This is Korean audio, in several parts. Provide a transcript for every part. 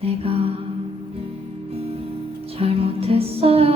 내가 잘못했어요.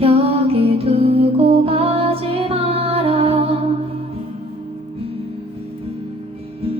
여기 두고 가지 마라.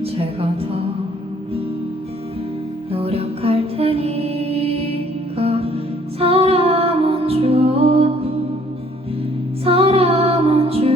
제가 더 노력할 테니까 사람은 줘. 사람은 줘.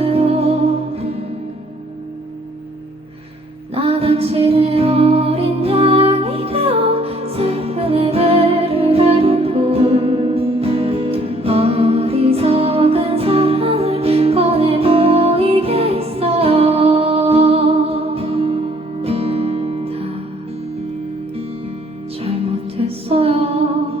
Oh.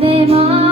でも